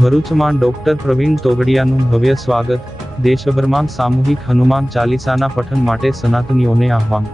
ભરૂચમાં ડોક્ટર પ્રવીણ તોગડિયાનું ભવ્ય સ્વાગત. દેશભરમાં સામૂહિક હનુમાન ચાલીસાના પઠન માટે સનાતનીઓને આહવાન.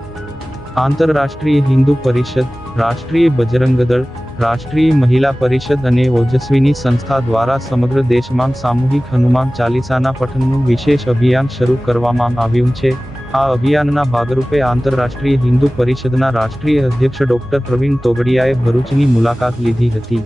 આંતરરાષ્ટ્રીય હિન્દુ પરિષદ, રાષ્ટ્રીય બજરંગ દળ, રાષ્ટ્રીય મહિલા પરિષદ અને ઓજસ્વીની સંસ્થા દ્વારા સમગ્ર દેશમાં સામૂહિક હનુમાન ચાલીસાના પઠનનું વિશેષ અભિયાન શરૂ કરવામાં આવ્યું છે. આ અભિયાનના ભાગરૂપે આંતરરાષ્ટ્રીય હિન્દુ પરિષદના રાષ્ટ્રીય અધ્યક્ષ ડોક્ટર પ્રવીણ તોગડિયાએ ભરૂચની મુલાકાત લીધી હતી.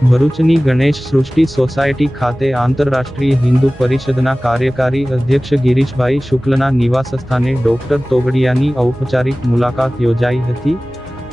ભરૂચની ગણેશ સૃષ્ટિ સોસાયટી ખાતે આંતરરાષ્ટ્રીય હિન્દુ પરિષદના કાર્યકારી અધ્યક્ષ ગિરીશભાઈ શુક્લના નિવાસસ્થાને ડોક્ટર તોગડિયાની ઔપચારિક મુલાકાત યોજાઈ હતી.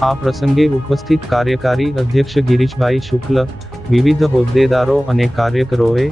આ પ્રસંગે ઉપસ્થિત કાર્યકારી અધ્યક્ષ ગિરીશભાઈ શુક્લ, વિવિધ હોદ્દેદારો અને કાર્યકરોએ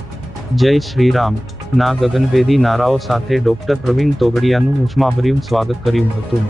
જય શ્રીરામ, ના ગગનભેદી નારાઓ સાથે ડોક્ટર પ્રવીણ તોગડિયાનું ઉષ્માભર્યું સ્વાગત કર્યું હતું.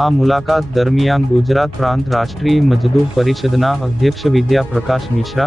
આ મુલાકાત દરમિયાન ગુજરાત પ્રાંત રાષ્ટ્રીય મજદૂર પરિષદના અધ્યક્ષ વિદ્યા પ્રકાશ મિશ્રા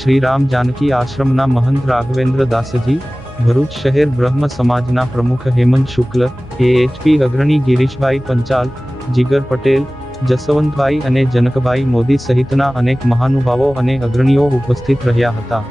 શ્રી રામ જાનકી આશ્રમના મહંત રાઘવેન્દ્ર દાસજી, ભરૂચ શહેર બ્રહ્મ સમાજના પ્રમુખ હેમંત શુક્લ, એએચપી અગ્રણી ગિરીશભાઈ પંચાલ, જીગર પટેલ, જસવંતભાઈ અને જનકભાઈ મોદી સહિતના અનેક મહાનુભાવો અને અગ્રણીઓ ઉપસ્થિત રહ્યા હતા.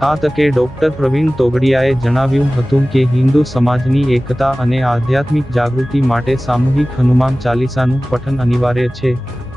આ તકે ડોક્ટર પ્રવીણ તોગડિયાએ જણાવ્યું હતું કે હિન્દુ સમાજની એકતા અને આધ્યાત્મિક જાગૃતિ માટે સામૂહિક હનુમાન ચાલીસાનું પઠન અનિવાર્ય છે.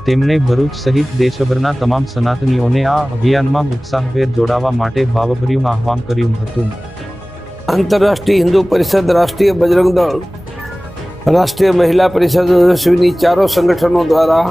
તેમણે ભરૂચ સહિત દેશભરના તમામ સનાતનીઓને આ અભિયાનમાં ઉત્સાહભેર જોડાવા માટે ભાવભર્યું આહવાન કર્યું હતું. આંતરરાષ્ટ્રીય હિન્દુ પરિષદ રાષ્ટ્રીય બજરંગ દળ, રાષ્ટ્રીય મહિલા પરિષદ ઓજસ્વીની ચારો સંગઠનો દ્વારા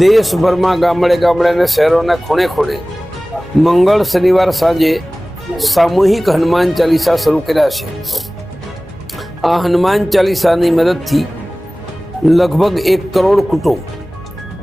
દેશભરમાં ગામડે ગામડે અને શહેરોના ખૂણે ખૂણે મંગળ શનિવાર સાંજે સામૂહિક હનુમાન ચાલીસા શરૂ કર્યા છે. આ હનુમાન ચાલીસાની મદદથી લગભગ એક કરોડ કુટુંબ,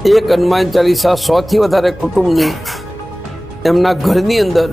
એક હનુમાન ચાલીસા સોથી વધારે કુટુંબને એમના ઘરની અંદર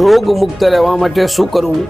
રોગ મુક્ત રહેવા માટે શું કરવું,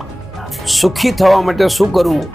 સુખી થવા માટે શું કરવું,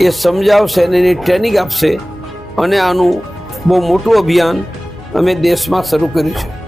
એ સમજાવશે અને એની ટ્રેનિંગ આપશે અને આનું બહુ મોટું અભિયાન અમે દેશમાં શરૂ કર્યું છે.